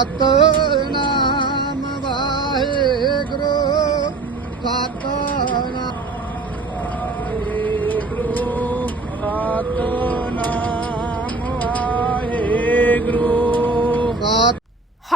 ਸਤ ਨਾਮ ਵਾਹਿਗੁਰੂ। ਸਤ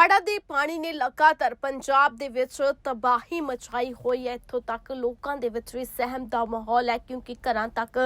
ਹੜਾ ਦੇ ਪਾਣੀ ਨੇ ਲਗਾਤਾਰ ਪੰਜਾਬ ਦੇ ਵਿੱਚ ਤਬਾਹੀ ਮਚਾਈ ਹੋਈ ਹੈ। ਇੱਥੋਂ ਤੱਕ ਲੋਕਾਂ ਦੇ ਵਿੱਚ ਵੀ ਸਹਿਮ ਦਾ ਮਾਹੌਲ ਹੈ, ਕਿਉਂਕਿ ਘਰਾਂ ਤੱਕ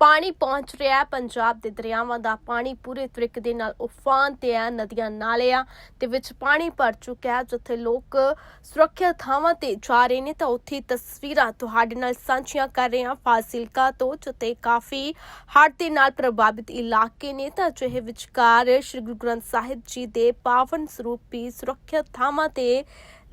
ਪਾਣੀ ਪਹੁੰਚ ਰਿਹਾ ਹੈ। ਪੰਜਾਬ ਦੇ ਦਰਿਆਵਾਂ ਦਾ ਪਾਣੀ ਪੂਰੇ ਤਰੀਕੇ ਦੇ ਨਾਲ ਉਫਾਨ ਤੇ ਹੈ, ਨਦੀਆਂ ਨਾਲਿਆਂ ਦੇ ਵਿੱਚ ਪਾਣੀ ਭਰ ਚੁੱਕਿਆ ਹੈ। ਜਿੱਥੇ ਲੋਕ ਸੁਰੱਖਿਅਤ ਥਾਵਾਂ ਤੇ ਜਾ ਰਹੇ ਨੇ ਤਾਂ ਉੱਥੇ ਤਸਵੀਰਾਂ ਤੁਹਾਡੇ ਨਾਲ ਸਾਂਝੀਆਂ ਕਰ ਰਹੇ ਹਾਂ। ਫਾਜ਼ਿਲਕਾ ਤੋਂ, ਜਿੱਥੇ ਕਾਫੀ ਹੜ੍ਹ ਦੇ ਨਾਲ ਪ੍ਰਭਾਵਿਤ ਇਲਾਕੇ ਨੇ ਤਾਂ ਅਜਿਹੇ ਵਿਚਕਾਰ ਸ੍ਰੀ ਗੁਰੂ ਗ੍ਰੰਥ ਸਾਹਿਬ ਜੀ ਦੇ ਪਾਵਨ ਸਰੂਪ ਵੀ ਸੁਰੱਖਿਅਤ ਥਾਵਾਂ ਤੇ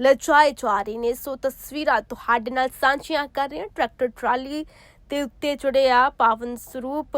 ਲਜਾਏ ਜਾ ਰਹੇ ਨੇ। ਸੋ ਤਸਵੀਰਾਂ ਤੁਹਾਡੇ ਨਾਲ ਸਾਂਝੀਆਂ ਕਰ ਰਹੇ ਹਾਂ। ਟਰੈਕਟਰ ਟਰਾਲੀ ਦੇ ਉੱਤੇ ਜਿਹੜੇ ਆ ਪਾਵਨ ਸਰੂਪ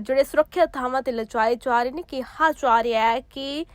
ਜਿਹੜੇ ਸੁਰੱਖਿਅਤ ਥਾਵਾਂ ਤੇ ਲਜਾਏ ਜਾ ਰਹੇ ਨੇ, ਕਿਹਾ ਜਾ ਰਿਹਾ ਹੈ ਕਿ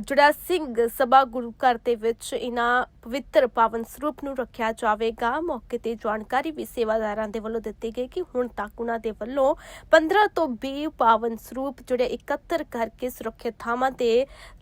ਜਿਹੜਾ ਸਿੰਘ ਸਭਾ ਗੁਰੂ ਘਰ ਦੇ ਵਿੱਚ ਇਹਨਾਂ ਪਵਿੱਤਰ ਪਾਵਨ ਸਰੂਪ ਨੂੰ ਰੱਖਿਆ ਜਾਵੇਗਾ ਮੌਕੇ ਤੇ ਜਾਣਕਾਰੀ ਵੀ ਸੇਵਾਦਾਰਾਂ ਦੇ ਵੱਲੋਂ ਦਿੱਤੀ ਗਈ ਕਿ ਹੁਣ ਤੱਕ ਉਹਨਾਂ ਦੇ ਵੱਲੋਂ 15 ਤੋਂ 20 ਪਾਵਨ ਸਰੂਪ ਜਿਹੜੇ ਇਕੱਤਰ ਕਰਕੇ ਸੁਰੱਖਿਅਤ ਥਾਵਾਂ ਤੇ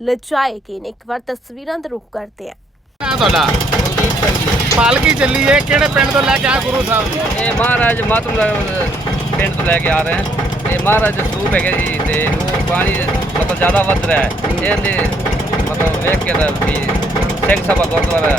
ਲਜਾਏ ਗਏ ਨੇ। ਇੱਕ ਵਾਰ ਤਸਵੀਰਾਂ ਦਾ ਰੁਖ ਕਰਦੇ ਆ ਨਾਂ ਤੁਹਾਡਾ ਪਾਲਕੀ ਚੱਲੀ ਏ ਕਿਹੜੇ ਪਿੰਡ ਤੋਂ ਲੈ ਕੇ ਆ ਗੁਰੂ ਸਾਹਿਬ? ਜੀ ਇਹ ਮਹਾਰਾਜ ਮਾਤਮ ਪਿੰਡ ਤੋਂ ਲੈ ਕੇ ਆ ਰਹੇ ਹਨ ਤੇ ਮਹਾਰਾਜ ਸਰੂਪ ਹੈਗੇ ਜੀ ਤੇ ਉਹ ਪਾਣੀ ਜ਼ਿਆਦਾ ਵੱਧ ਰਿਹਾ ਹੈ। ਇਹਦੇ ਮਤਲਬ ਵੇਖ ਕੇ ਤਾਂ ਵੀ ਸਿੰਘ ਸਭਾ ਗੁਰਦੁਆਰਾ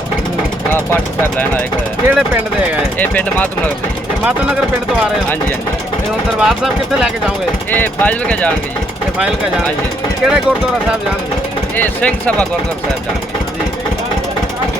ਆ ਪਾਠ ਸਾਹਿਬ ਲੈਣ ਆਏ ਹੋਏ ਆ। ਕਿਹੜੇ ਪਿੰਡ ਦੇ ਹੈਗਾ ਇਹ? ਇਹ ਪਿੰਡ ਮਾਤਮ ਨਗਰ ਦੇ ਜੀ। ਇਹ ਮਾਤਾ ਨਗਰ ਪਿੰਡ ਤੋਂ ਆ ਰਹੇ ਹੋ? ਹਾਂਜੀ ਹਾਂਜੀ। ਤੇ ਹੁਣ ਦਰਬਾਰ ਸਾਹਿਬ ਕਿੱਥੇ ਲੈ ਕੇ ਜਾਓਗੇ? ਇਹ ਫਾਜ਼ਿਲ ਕੇ ਜਾਣਗੇ ਜੀ। ਤੇ ਫਾਈਲ ਕਾ ਜਾਣਾ ਹਾਂਜੀ। ਕਿਹੜੇ ਗੁਰਦੁਆਰਾ ਸਾਹਿਬ ਜਾਣਗੇ? ਇਹ ਸਿੰਘ ਸਭਾ ਗੁਰਦੁਆਰਾ ਸਾਹਿਬ ਜਾਣਗੇ।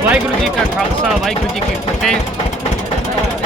ਵਾਹਿਗੁਰੂ ਜੀ ਕਾ ਖਾਲਸਾ ਵਾਹਿਗੁਰੂ ਜੀ ਕੀ ਫਤਿਹ।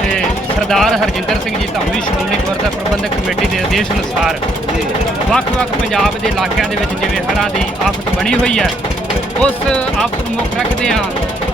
ਤੇ ਸਰਦਾਰ ਹਰਜਿੰਦਰ ਸਿੰਘ ਜੀ ਧਾਮੀ ਸ਼੍ਰੋਮਣੀ ਗੁਰਦੁਆਰਾ ਪ੍ਰਬੰਧਕ ਕਮੇਟੀ ਦੇ ਆਦੇਸ਼ ਅਨੁਸਾਰ ਵੱਖ-ਵੱਖ ਪੰਜਾਬ ਦੇ ਇਲਾਕਿਆਂ ਦੇ ਵਿੱਚ ਜਿਵੇਂ ਹੜ੍ਹਾਂ ਦੀ ਆਫਤ ਬਣੀ ਹੋਈ ਹੈ, ਉਸ ਆਫਤ ਨੂੰ ਮੁੱਖ ਰੱਖਦੇ ਹਾਂ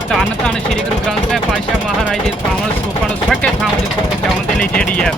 ਧੰਨ ਧੰਨ ਸ੍ਰੀ ਗੁਰੂ ਗ੍ਰੰਥ ਸਾਹਿਬ ਪਾਤਸ਼ਾਹ ਮਹਾਰਾਜ ਦੇ ਪਾਵਨ ਸਰੂਪਾਂ ਨੂੰ ਸੱਕੇ ਥਾਂ ਦੇ ਉੱਪਰ ਪਹੁੰਚਾਉਣ ਦੇ ਲਈ ਜਿਹੜੀ ਹੈ,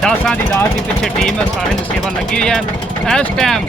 ਦਾਸਾਂ ਦੀ ਦਾਸ ਦੀ ਪਿੱਛੇ ਟੀਮ ਹੈ ਸਾਰਿਆਂ ਦੀ ਸੇਵਾ ਲੱਗੀ ਹੋਈ ਹੈ। ਇਸ ਟਾਈਮ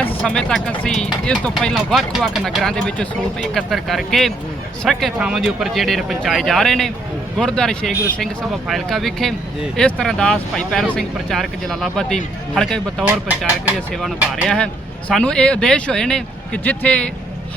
ਇਸ ਸਮੇਂ ਤੱਕ ਅਸੀਂ ਇਸ ਤੋਂ ਪਹਿਲਾਂ ਵੱਖ-ਵੱਖ ਨਗਰਾਂ ਦੇ ਵਿੱਚ ਸਰੂਪ ਇਕੱਤਰ ਕਰਕੇ ਸੱਕੇ ਥਾਵਾਂ ਦੇ ਉੱਪਰ ਜਿਹੜੇ ਪਹੁੰਚਾਏ ਜਾ ਰਹੇ ਨੇ ਗੁਰਦੁਆਰਾ ਸ਼੍ਰੀ ਗੁਰੂ ਸਿੰਘ ਸਭਾ ਫਾਇਲਕਾ ਵਿਖੇ। ਇਸ ਤਰ੍ਹਾਂ ਦਾਸ ਭਾਈ ਪੈਰੋ ਸਿੰਘ ਪ੍ਰਚਾਰਕ ਜਲਾਲਾਬਾਦ ਦੀ ਹਲਕੇ ਬਤੌਰ ਪ੍ਰਚਾਰਕ ਦੀ ਸੇਵਾ ਨਿਭਾ ਰਿਹਾ ਹੈ। ਸਾਨੂੰ ਇਹ ਉਦੇਸ਼ ਹੋਏ ਨੇ ਕਿ ਜਿੱਥੇ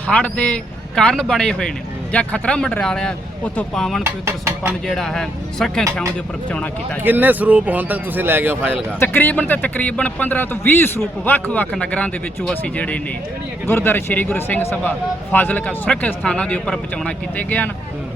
ਹੜ੍ਹ ਦੇ ਕਾਰਨ ਬਣੇ ਹੋਏ ਨੇ ਜਾਂ ਖਤਰਾ ਮੰਡਰਾ ਰਿਹਾ ਉੱਥੋਂ ਪਾਵਨ ਪਵਿੱਤਰ ਸਰੂਪਾਂ ਨੂੰ ਜਿਹੜਾ ਹੈ ਸੁਰੱਖਿਅਤ ਥਾਵਾਂ ਦੇ ਉੱਪਰ ਪਹੁੰਚਾਉਣਾ ਕੀਤਾ ਜਾਵੇ। ਕਿੰਨੇ ਸਰੂਪ ਹੁਣ ਤੱਕ ਤੁਸੀਂ ਲੈ ਗਏ ਹੋ ਫਾਈਲ ਕਾ? ਤਕਰੀਬਨ ਤੇ ਤਕਰੀਬਨ 15 ਤੋਂ 20 ਸਰੂਪ ਵੱਖ-ਵੱਖ ਨਗਰਾਂ ਦੇ ਵਿੱਚੋਂ ਅਸੀਂ ਜਿਹੜੇ ਨੇ ਗੁਰਦੁਆਰਾ ਸ਼੍ਰੀ ਗੁਰੂ ਸਿੰਘ ਸਭਾ ਫਾਜ਼ਿਲਕਾ ਸੁਰੱਖਿਅਤ ਸਥਾਨਾਂ ਦੇ ਉੱਪਰ ਪਹੁੰਚਾਉਣਾ ਕੀਤੇ ਗਏ ਹਨ।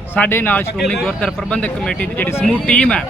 ਸਾਡੇ ਨਾਲ ਸ਼੍ਰੋਮਣੀ ਗੁਰਦੁਆਰਾ ਪ੍ਰਬੰਧਕ ਕਮੇਟੀ ਦੀ ਜਿਹੜੀ ਸਮੂਹ ਟੀਮ ਹੈ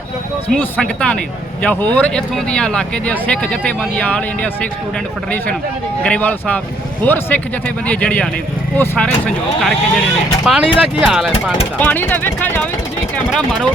ਸਮੂਹ ਸੰਗਤਾਂ ਨੇ ਜਾਂ ਹੋਰ ਇੱਥੋਂ ਦੀਆਂ ਇਲਾਕੇ ਦੀਆਂ ਸਿੱਖ ਜਥੇਬੰਦੀਆਂ all India Sikh student federation Grewal Sahib ਹੋਰ ਸਿੱਖ ਜਥੇਬੰਦੀਆਂ ਜਿਹੜੀਆਂ ਨੇ ਉਹ ਸਾਰੇ ਸੰਯੋਗ ਕਰਕੇ ਜਿਹੜੇ ਨੇ ਪਾਣੀ ਦਾ ਕੀ ਹਾਲ ਹੈ? ਪਾਣੀ ਦਾ। ਪਾਣੀ ਦਾ ਵੇਖਿਆ ਜਾਵੇ ਤੁਸੀਂ ਵੀ ਕੈਮਰਾ ਮਾਰੋ।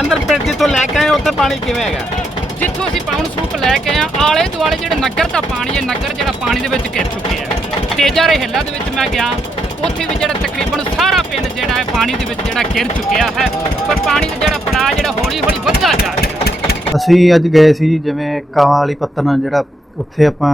ਅੰਦਰ ਪਿੰਡ ਜਿੱਥੋਂ ਲੈ ਕੇ ਆਏ ਉੱਥੇ ਪਾਣੀ ਕਿਵੇਂ ਹੈਗਾ? ਜਿੱਥੋਂ ਅਸੀਂ ਪਾਉਣ ਸਰੂਪ ਲੈ ਕੇ ਆ ਆਲੇ ਦੁਆਲੇ ਜਿਹੜੇ ਨਗਰ ਦਾ ਪਾਣੀ ਹੈ ਨਗਰ ਜਿਹੜਾ ਪਾਣੀ ਦੇ ਵਿੱਚ ਘਿਰ ਚੁੱਕਿਆ ਤੇਜਾ ਹਿੱਲਾ ਦੇ ਵਿੱਚ ਮੈਂ ਗਿਆ ਉੱਥੇ ਵੀ ਜਿਹੜਾ ਤਕਰੀਬਨ ਪਾਣੀ ਦੇ ਵਿੱਚ ਜਿਹੜਾ ਘਿਰ ਚੁੱਕਿਆ ਹੈ, ਪਰ ਪਾਣੀ ਦਾ ਜਿਹੜਾ ਪੜਾਅ, ਜਿਹੜਾ ਹੌਲੀ ਹੌਲੀ ਵੱਧਦਾ ਜਾ ਰਿਹਾ ਅਸੀਂ ਅੱਜ ਗਏ ਸੀ ਜੀ, ਜਿਵੇਂ ਕਾਵਾਂ ਵਾਲੀ ਪੱਤਨ ਜਿਹੜਾ ਉੱਥੇ ਆਪਾਂ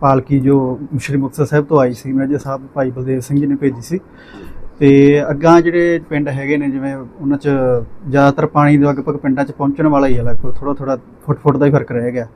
ਪਾਲਕੀ ਜੋ ਸ਼੍ਰੀ ਮੁਕਤਸਰ ਸਾਹਿਬ ਤੋਂ ਆਈ ਸੀ ਮੇਜਰ ਸਾਹਿਬ ਭਾਈ ਬਲਦੇਵ ਸਿੰਘ ਜੀ ਨੇ ਭੇਜੀ ਸੀ। ਤੇ ਅੱਗਾ ਜਿਹੜੇ ਪਿੰਡ ਹੈਗੇ ਨੇ, ਜਿਵੇਂ ਉਹਨਾਂ 'ਚ ਜ਼ਿਆਦਾਤਰ ਪਾਣੀ ਲਗਭਗ ਪਿੰਡਾਂ 'ਚ ਪਹੁੰਚਣ ਵਾਲਾ ਹੀ ਹੈ, ਲਗਭਗ ਥੋੜਾ ਥੋੜਾ ਫੁੱਟ ਫੁੱਟ ਦਾ ਹੀ ਫ਼ਰਕ ਰਹਿ ਗਿਆ।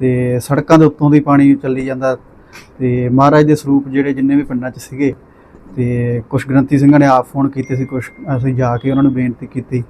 ਤੇ ਸੜਕਾਂ ਦੇ ਉੱਤੋਂ ਦੀ ਪਾਣੀ ਚੱਲੀ ਜਾਂਦਾ। ਤੇ ਮਹਾਰਾਜ ਦੇ ਸਰੂਪ ਜਿਹੜੇ ਜਿੰਨੇ ਵੀ ਪਿੰਡਾਂ 'ਚ ਸੀਗੇ ਤੇ ਕੁਝ ਗ੍ਰੰਥੀ ਸਿੰਘਾਂ ਨੇ ਆਪ ਫੋਨ ਕੀਤੇ ਸੀ ਕੁਝ ਅਸੀਂ ਜਾ ਕੇ ਉਹਨਾਂ ਨੂੰ ਬੇਨਤੀ ਕੀਤੀ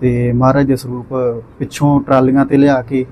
ਤੇ ਮਹਾਰਾਜ ਦੇ ਸਰੂਪ ਪਿੱਛੋਂ ਟਰਾਲੀਆਂ ਤੇ ਲਿਆ ਕੇ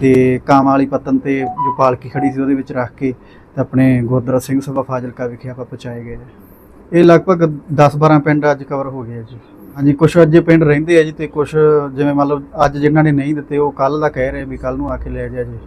ਤੇ ਕਾਮਾਂ ਵਾਲੀ ਪਤਨ ਤੇ ਜੋ ਪਾਲਕੀ ਖੜੀ ਸੀ ਉਹਦੇ ਵਿੱਚ ਰੱਖ ਕੇ ਤੇ ਆਪਣੇ ਗੁਰਦੁਆਰਾ ਸਿੰਘ ਸਭਾ ਫਾਜ਼ਿਲਕਾ ਵਿਖੇ ਆਪਾਂ ਪਹੁੰਚਾਏ ਗਏ ਇਹ ਲਗਭਗ 10-12 ਪਿੰਡ ਅੱਜ ਕਵਰ ਹੋ ਗਏ ਜੀ। ਹਾਂਜੀ ਕੁਝ ਅੱਜ ਪਿੰਡ ਰਹਿੰਦੇ ਆ ਜੀ ਤੇ ਕੁਝ ਜਿਵੇਂ ਮੰਨ ਲਓ ਅੱਜ ਜਿਨ੍ਹਾਂ ਨੇ ਨਹੀਂ ਦਿੱਤੇ, ਉਹ ਕੱਲ ਦਾ ਕਹਿ ਰਹੇ ਵੀ ਕੱਲ ਨੂੰ ਆ ਕੇ ਲੈ ਜਾ ਜੀ।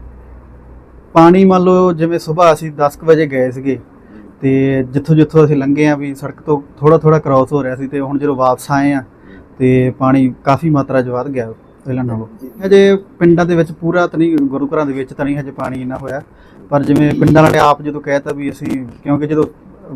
ਪਾਣੀ ਮੰਨ ਲਓ ਜਿਵੇਂ ਸਵੇਰ ਅਸੀਂ 10 ਕੁ ਵਜੇ ਗਏ ਸੀਗੇ ਤੇ ਜਿੱਥੋਂ ਜਿੱਥੋਂ ਅਸੀਂ ਲੰਘੇ ਆ ਵੀ ਸੜਕ ਤੋਂ ਥੋੜਾ ਥੋੜਾ ਕ੍ਰਾਸ ਹੋ ਰਿਹਾ ਸੀ ਤੇ ਹੁਣ ਜਦੋਂ ਵਾਪਸ ਆਏ ਆ ਤੇ ਪਾਣੀ ਕਾਫੀ ਮਾਤਰਾ 'ਚ ਵੱਧ ਗਿਆ ਪਹਿਲਾਂ ਨਾਲੋਂ। ਹਜੇ ਪਿੰਡਾਂ ਦੇ ਵਿੱਚ ਪੂਰਾ ਤਾਂ ਨਹੀਂ, ਗੁਰੂ ਘਰਾਂ ਦੇ ਵਿੱਚ ਤਾਂ ਨਹੀਂ ਹਜੇ ਪਾਣੀ ਇੰਨਾ ਹੋਇਆ। ਪਰ ਜਿਵੇਂ ਪਿੰਡਾਂ ਵਾਲੇ ਆਪ ਜਦੋਂ ਕਹਿਤਾ ਵੀ ਅਸੀਂ, ਕਿਉਂਕਿ ਜਦੋਂ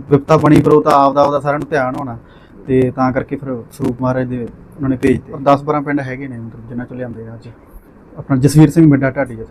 ਵਿਪਤਾ ਬਣੀ ਫਿਰ ਉਹ ਤਾਂ ਆਪ ਦਾ ਆਪਦਾ ਸਾਰਿਆਂ ਨੂੰ ਧਿਆਨ ਹੋਣਾ ਤੇ ਤਾਂ ਕਰਕੇ ਫਿਰ ਸਰੂਪ ਮਹਾਰਾਜ ਦੇ ਉਹਨਾਂ ਨੇ ਭੇਜਤੇ 10 12 ਪਿੰਡ ਹੈਗੇ ਨੇ, ਮਤਲਬ ਜਿਨ੍ਹਾਂ ਚੋਂ ਲਿਆਂਦੇ ਆ ਅੱਜ। ਆਪਣਾ ਜਸਵੀਰ ਸਿੰਘ ਮਿੰਡਾ ਢਾਡੀ ਜੀ